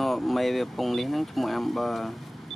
នៅមេវាពងនេះហ្នឹងឈ្មោះ Amber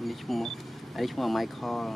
នេះឈ្មោះអានេះឈ្មោះ Michael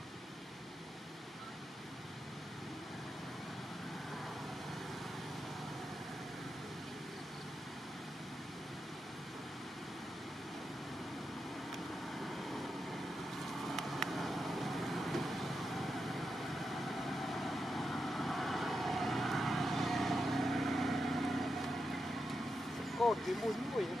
Voltei, morri, morri.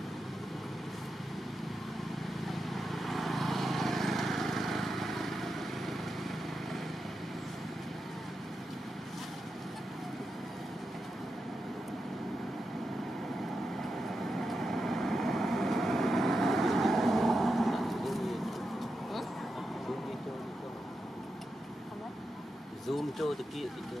Zoom cho từ kia thì chơi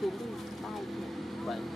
xuống đi bay bạn